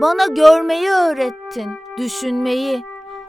Bana görmeyi öğrettin, düşünmeyi.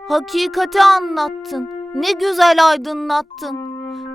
Hakikati anlattın. Ne güzel aydınlattın.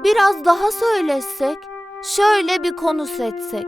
Biraz daha söylesek, şöyle bir konu seçsek.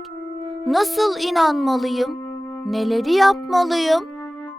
Nasıl inanmalıyım? Neleri yapmalıyım?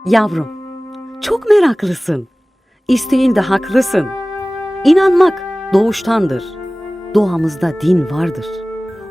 Yavrum, çok meraklısın. İsteğinde haklısın. İnanmak doğuştandır. Doğamızda din vardır.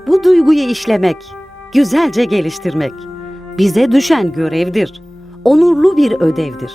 Bu duyguyu işlemek, güzelce geliştirmek bize düşen görevdir. Onurlu bir ödevdir.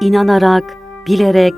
İnanarak, bilerek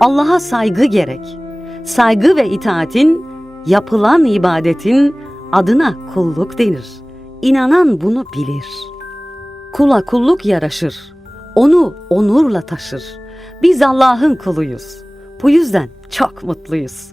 Allah'a saygı gerek. Saygı ve itaatin, yapılan ibadetin adına kulluk denir. İnanan bunu bilir. Kula kulluk yaraşır. Onu onurla taşır. Biz Allah'ın kuluyuz. Bu yüzden çok mutluyuz.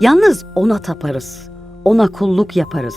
Yalnız ona taparız. Ona kulluk yaparız.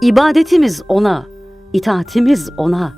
İbadetimiz ona, itaatimiz ona.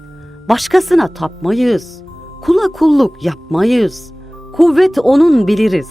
Başkasına tapmayız. Kula kulluk yapmayız. Kuvvet onun biliriz.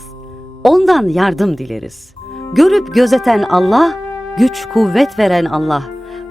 Ondan yardım dileriz. Görüp gözeten Allah, güç kuvvet veren Allah.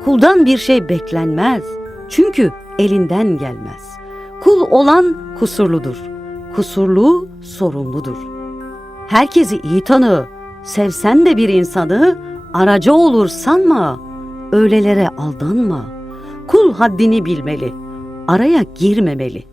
Kuldan bir şey beklenmez. Çünkü elinden gelmez. Kul olan kusurludur. Kusurlu sorumludur. Herkesi iyi tanı. Sevsen de bir insanı aracı olur sanma. Öylelere aldanma. Kul haddini bilmeli. Araya girmemeli.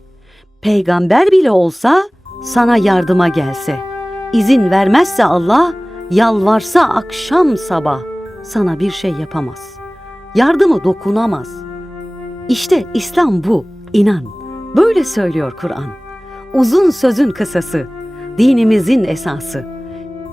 Peygamber bile olsa sana yardıma gelse. izin vermezse Allah, yalvarsa akşam sabah sana bir şey yapamaz. Yardımı dokunamaz. İşte İslam bu, inan. Böyle söylüyor Kur'an. Uzun sözün kısası, dinimizin esası.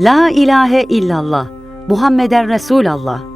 La ilahe illallah, Muhammeden Resulallah.